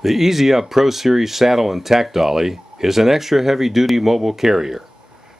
The Easy Up Pro Series saddle and tack dolly is an extra heavy duty mobile carrier.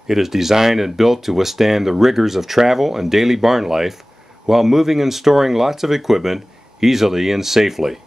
It is designed and built to withstand the rigors of travel and daily barn life while moving and storing lots of equipment easily and safely.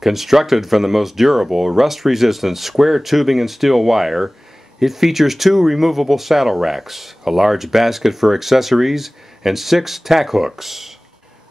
Constructed from the most durable, rust resistant square tubing and steel wire, it features two removable saddle racks, a large basket for accessories, and six tack hooks.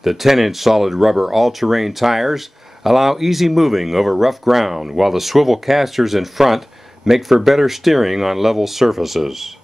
The 10 inch solid rubber all terrain tires allow easy moving over rough ground, while the swivel casters in front make for better steering on level surfaces.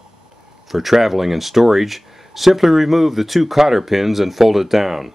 For traveling and storage, simply remove the two cotter pins and fold it down.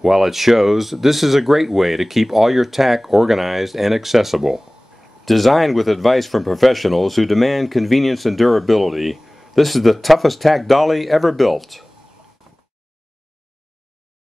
While it shows, this is a great way to keep all your tack organized and accessible. Designed with advice from professionals who demand convenience and durability, this is the toughest tack dolly ever built.